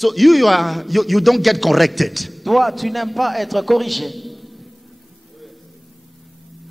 So you, you, are, you, you don't get corrected. Toi, tu n'aimes pas être corrigé.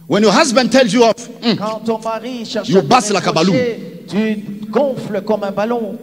When your husband tells you off, "Mm, Quand ton mari cherche You à te bust like a balloon. reprocher, tu gonfles comme un ballon.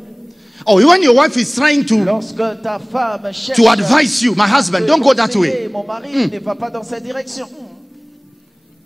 or when your wife is trying to, Lorsque ta femme cherche to advise you, my husband, te don't go that conseiller, way. Mon mari ne va pas dans cette direction.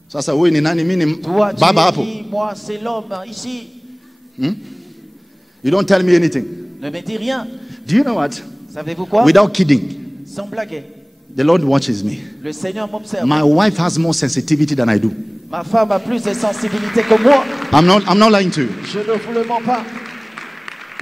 Sasa wewe ni nani? Mimi ni Toi, tu baba es hapo. qui Moi, c'est l'homme ici. You don't tell me anything. Ne me dis rien. Do you know what? Savez-vous quoi Without kidding, Sans blaguer. the Lord watches me. Le Seigneur m'observe. My wife has more sensitivity than I do. Ma femme a plus de sensibilité que moi. I'm not, I'm not lying to you. Je ne vous le mens pas.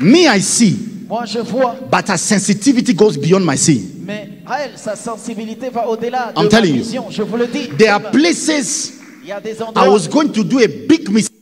Me, I see, Moi, je vois. but her sensitivity goes beyond my seeing. Mais elle, sa sensibilité va au-delà de I'm ma telling you. Je vous le dis. There are places Il y a des I was going to do a big mistake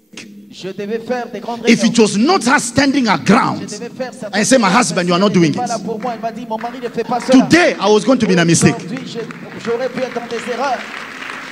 if it was not her standing her ground. devais faire certaines I say, my husband, you are not doing it. là pour moi. Elle m'a dit, mon mari ne fait pas cela. Today, I was going to be in a mistake. Je- pu être des.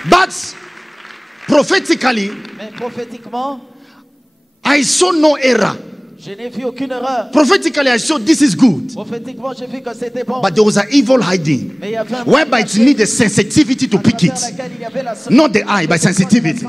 But prophetically, I saw no error. je n'ai vu aucune erreur. Prophetically, I saw this is good. Prophétiquement, j'ai vu que c'était bon. But there was an evil hiding Mais il y avait un whereby it needs the sensitivity to pick it. il y avait la Not the eye, but sensitivity.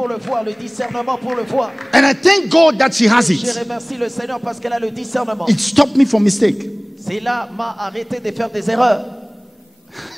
Pour le voir, le discernement pour le voir. And I thank God that she has Je it. remercie le Seigneur parce qu'elle a le discernement. It stopped me from mistake. C'est là m'a arrêté de faire des erreurs.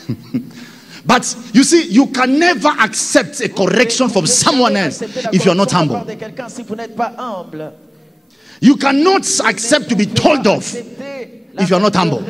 But you see, you can never accept a correction from someone else if you're not humble. De quelqu'un si vous n'êtes pas humble. You cannot accept to be told off. if you are not humble.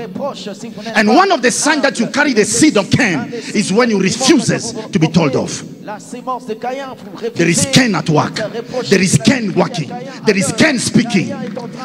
And one of the signs that you carry the seed of Cain is when you refuses to be told off. There is Cain at work. There is Cain working. There is Cain speaking.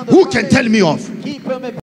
Who can tell me of?